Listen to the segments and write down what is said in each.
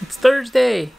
It's Thursday.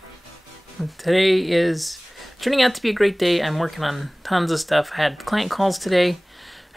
Today is turning out to be a great day. I'm working on tons of stuff. I had client calls today.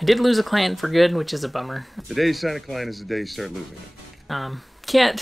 I did lose a client for good, which is a bummer. The day you sign a client is the day you start losing it. Um, can't.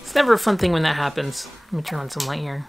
It's never a fun thing when that happens. Let me turn on some light here.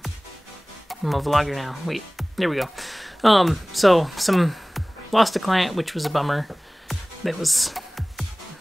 I'm a vlogger now. Wait, there we go. Um, so some lost a client, which was a bummer. That was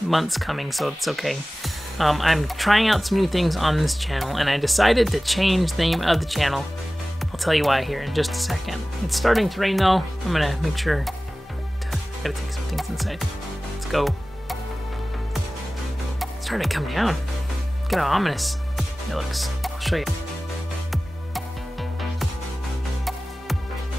months coming, so it's okay. Um, I'm trying out some new things on this channel, and I decided to change the name of the channel. I'll tell you why here in just a second. It's starting to rain though. I'm gonna make sure. I gotta take some things inside. Let's go. It's starting to come down. Look at how ominous it looks. I'll show you.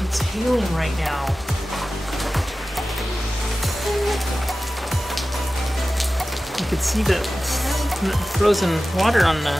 It's hailing right now. Could see the frozen water on the.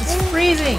It's mm. freezing.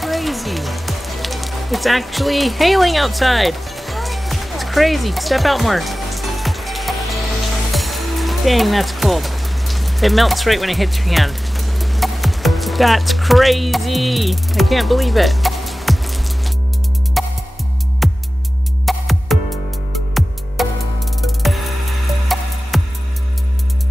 Crazy. It's actually hailing outside. It's crazy. Step out more. Dang, that's cold. It melts right when it hits your hand. That's crazy! I can't believe it.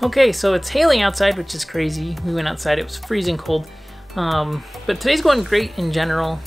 Okay, so it's hailing outside, which is crazy. We went outside, it was freezing cold. Um, but today's going great in general,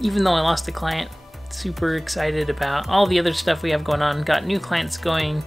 even though I lost a client. Super excited about all the other stuff we have going on. Got new clients going.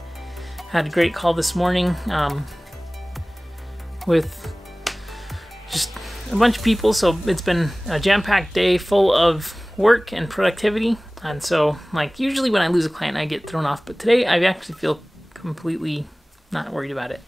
Had a great call this morning um, with just a bunch of people. So it's been a jam-packed day full of work and productivity. And so, like, usually when I lose a client, I get thrown off. But today, I actually feel completely not worried about it,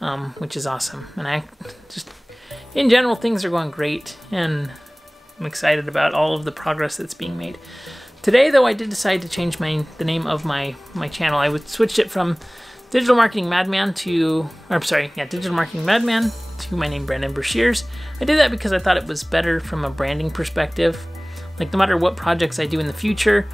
um, which is awesome. And I just, in general, things are going great, and I'm excited about all of the progress that's being made. Today, though, I did decide to change my the name of my my channel. I would switch it from Digital Marketing Madman to, or I'm sorry, yeah, Digital Marketing Madman to my name Brandon Breshears. I did that because I thought it was better from a branding perspective. Like no matter what projects I do in the future,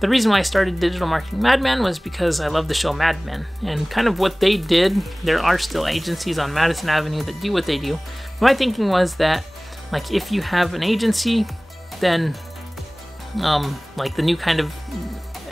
the reason why I started Digital Marketing Madman was because I love the show Mad Men and kind of what they did. There are still agencies on Madison Avenue that do what they do. My thinking was that, like, if you have an agency, then, um, like, the new kind of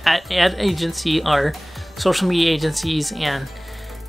ad, ad agency are social media agencies and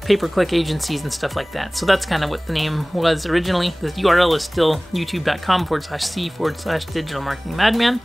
pay-per-click agencies and stuff like that. So that's kind of what the name was originally. The URL is still youtube.com forward slash c forward slash digital marketing madman,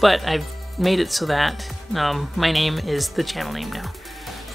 but I've made it so that um, my name is the channel name now.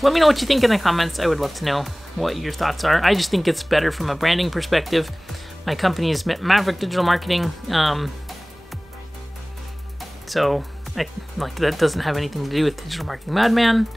Let me know what you think in the comments. I would love to know what your thoughts are. I just think it's better from a branding perspective. My company is Maverick Digital Marketing. Um, so I, like that doesn't have anything to do with Digital Marketing Madman.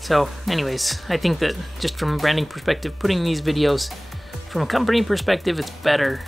So anyways, I think that just from a branding perspective, putting these videos from a company perspective, it's better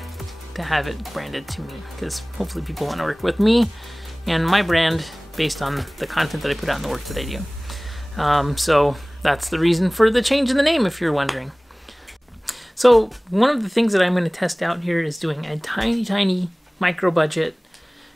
to have it branded to me because hopefully people want to work with me and my brand based on the content that I put out and the work that I do. Um, so that's the reason for the change in the name, if you're wondering. So one of the things that I'm going to test out here is doing a tiny, tiny micro budget.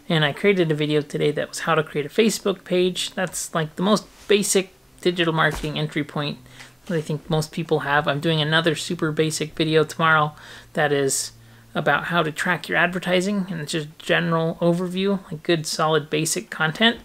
And I created a video today that was how to create a Facebook page. That's like the most basic digital marketing entry point that I think most people have. I'm doing another super basic video tomorrow that is about how to track your advertising and just general overview, like good solid basic content.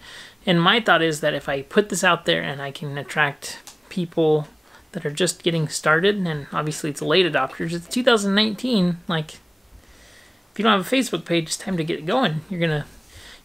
And my thought is that if I put this out there and I can attract people that are just getting started, and obviously it's late adopters, it's 2019, like if you don't have a Facebook page, it's time to get it going. You're gonna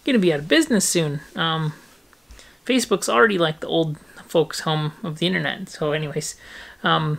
you're gonna be out of business soon. Um, Facebook's already like the old folks' home of the internet. So, anyways, um,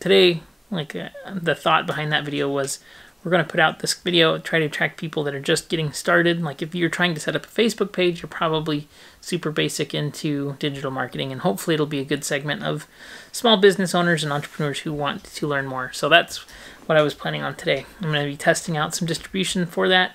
today like uh, the thought behind that video was we're going to put out this video try to attract people that are just getting started like if you're trying to set up a facebook page you're probably super basic into digital marketing and hopefully it'll be a good segment of small business owners and entrepreneurs who want to learn more so that's what I was planning on today. I'm going to be testing out some distribution for that.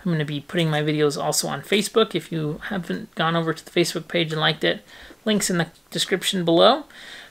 I'm going to be putting my videos also on Facebook. If you haven't gone over to the Facebook page and liked it, links in the description below.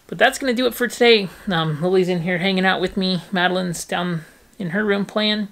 But that's going to do it for today. Um, Lily's in here hanging out with me. Madeline's down in her room playing.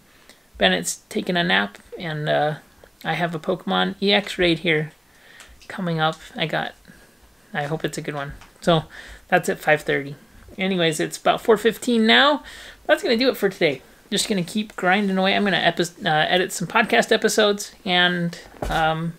Bennett's taking a nap. And uh, I have a Pokemon EX raid here coming up. I got, I hope it's a good one. So that's at 5.30. Anyways, it's about 4.15 now. That's going to do it for today. Just going to keep grinding away. I'm going to uh, edit some podcast episodes and um,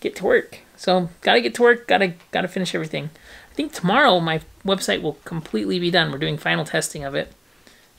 get to work. So gotta get to work. Gotta gotta finish everything. Think tomorrow my website will completely be done. We're doing final testing of it.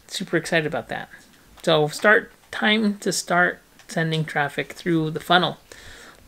Super excited about that. So start time to start sending traffic through the funnel.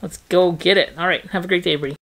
Let's go get it. All right. Have a great day, everybody.